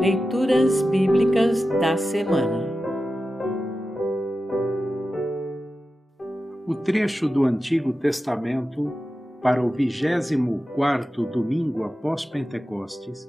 Leituras Bíblicas da Semana O trecho do Antigo Testamento para o 24 domingo após Pentecostes,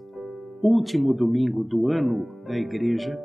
último domingo do ano da Igreja,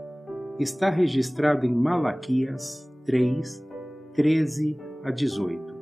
está registrado em Malaquias 3, 13 a 18.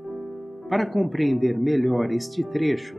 Para compreender melhor este trecho,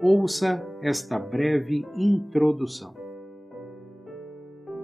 ouça esta breve introdução.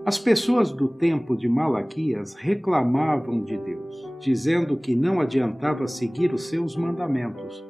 As pessoas do tempo de Malaquias reclamavam de Deus, dizendo que não adiantava seguir os seus mandamentos,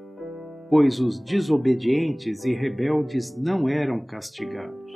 pois os desobedientes e rebeldes não eram castigados.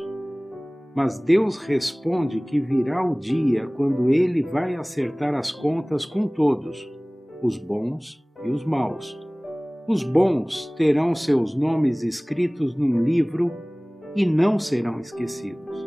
Mas Deus responde que virá o dia quando ele vai acertar as contas com todos, os bons e os maus. Os bons terão seus nomes escritos num livro e não serão esquecidos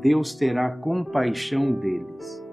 Deus terá compaixão deles.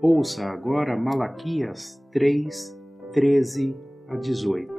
Ouça agora Malaquias 3, 13 a 18.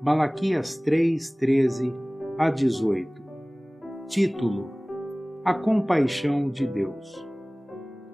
Malaquias 3, 13 a 18. Título: A compaixão de Deus.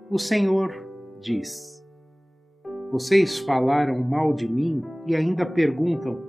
O Senhor diz: Vocês falaram mal de mim e ainda perguntam: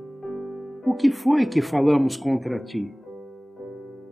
O que foi que falamos contra ti?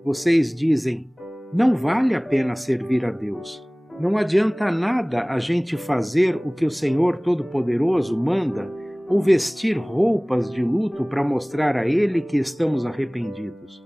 Vocês dizem: não vale a pena servir a Deus. Não adianta nada a gente fazer o que o Senhor Todo-Poderoso manda ou vestir roupas de luto para mostrar a Ele que estamos arrependidos.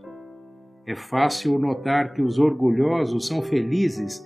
É fácil notar que os orgulhosos são felizes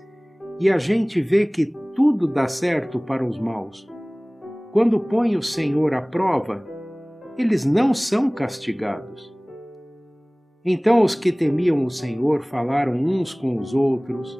e a gente vê que tudo dá certo para os maus. Quando põe o Senhor à prova, eles não são castigados. Então os que temiam o Senhor falaram uns com os outros,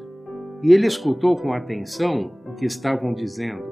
e ele escutou com atenção o que estavam dizendo.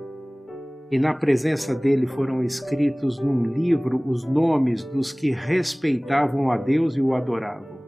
E na presença dele foram escritos num livro os nomes dos que respeitavam a Deus e o adoravam.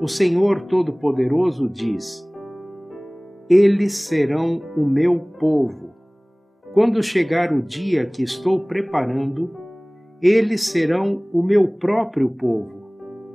O Senhor Todo-Poderoso diz: Eles serão o meu povo. Quando chegar o dia que estou preparando, eles serão o meu próprio povo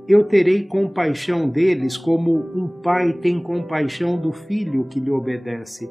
eu terei compaixão deles como um pai tem compaixão do filho que lhe obedece.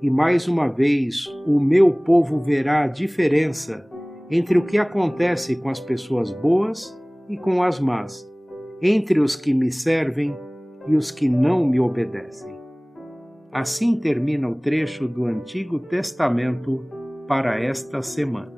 E mais uma vez, o meu povo verá a diferença entre o que acontece com as pessoas boas e com as más, entre os que me servem e os que não me obedecem. Assim termina o trecho do Antigo Testamento para esta semana.